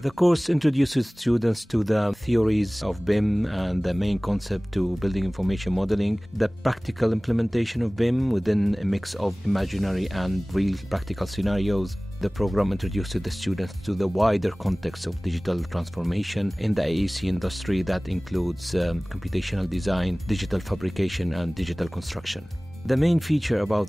The course introduces students to the theories of BIM and the main concept to building information modeling, the practical implementation of BIM within a mix of imaginary and real practical scenarios. The program introduces the students to the wider context of digital transformation in the AEC industry that includes um, computational design, digital fabrication, and digital construction. The main feature about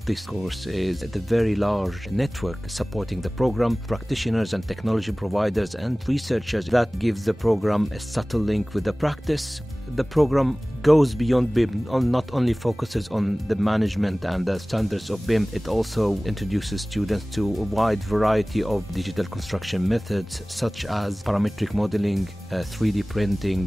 this course is the very large network supporting the program, practitioners and technology providers and researchers that gives the program a subtle link with the practice. The program goes beyond BIM, not only focuses on the management and the standards of BIM, it also introduces students to a wide variety of digital construction methods such as parametric modeling, uh, 3D printing,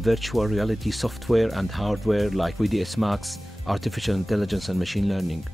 virtual reality software and hardware like 3ds Max, artificial intelligence and machine learning.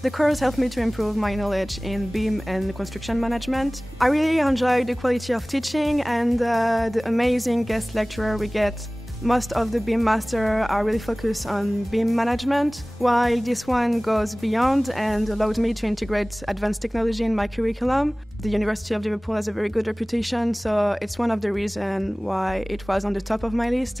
The course helped me to improve my knowledge in BIM and construction management. I really enjoyed the quality of teaching and uh, the amazing guest lecturer we get. Most of the BIM master are really focused on BIM management, while this one goes beyond and allowed me to integrate advanced technology in my curriculum. The University of Liverpool has a very good reputation, so it's one of the reasons why it was on the top of my list,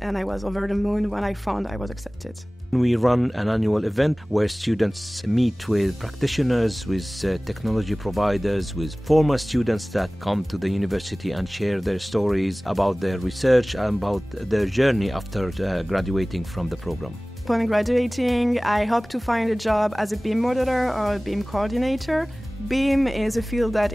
and I was over the moon when I found I was accepted. We run an annual event where students meet with practitioners, with uh, technology providers, with former students that come to the university and share their stories about their research and about their journey after uh, graduating from the program. Upon graduating, I hope to find a job as a BIM modeler or a BIM coordinator. BIM is a field that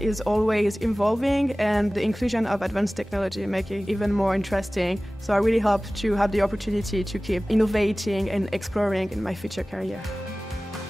is always evolving and the inclusion of advanced technology make it even more interesting. So I really hope to have the opportunity to keep innovating and exploring in my future career.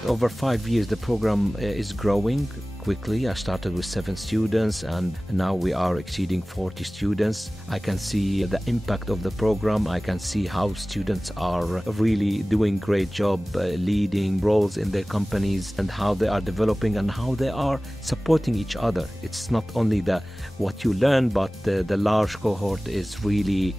Over five years, the program uh, is growing quickly. I started with seven students and now we are exceeding 40 students. I can see the impact of the program. I can see how students are really doing great job uh, leading roles in their companies and how they are developing and how they are supporting each other. It's not only the what you learn, but the, the large cohort is really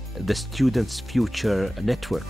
the students' future network.